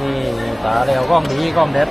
นี่ตาแล้วกล้องดีกล้องเด็ด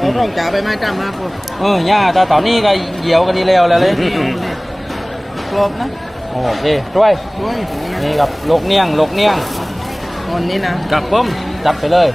ผมต้องจ่าไปไม้จ้ำมาปุ๊บเออย่าแต่ตอนนี้ก็เหยียวกันดีแล้วแล้วเลยกรอบนะโอเคด้วยด้วยนี่กับลกเนียงลกเนียงวันนี้นะกับผมจับไปเลย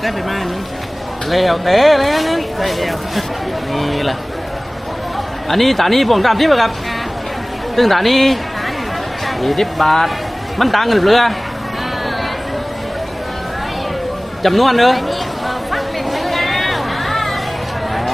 ได้ไปไม้อันนี้แล้วเต้เลยนั่นได้แล้วนี่แหละอันนี้ตานี้ผมตามที่ป่ะครับซึ่งตานี้ ยี่สิบบาท มันต่างกันหรือเปล่าจำนวนเนอะอันนี้เอ่อฟักเป็นไม่ยาว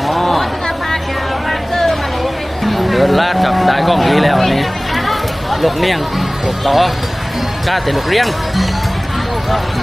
อ๋อเสื้อผ้ายาวมาเกอร์มาโลให้เดินลาดกับได้กล้องนี้แล้วอันนี้ลูกเนียงลูกต่อกล้าแต่ลูกเรียง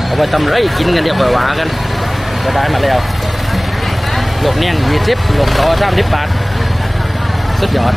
เอาไปทำไรกินกันเดี๋ยวค่อยว่ากัน ก็ได้มาแล้วลูกเนียงยี่สิบลูกต่อสามสิบบาท สุดยอด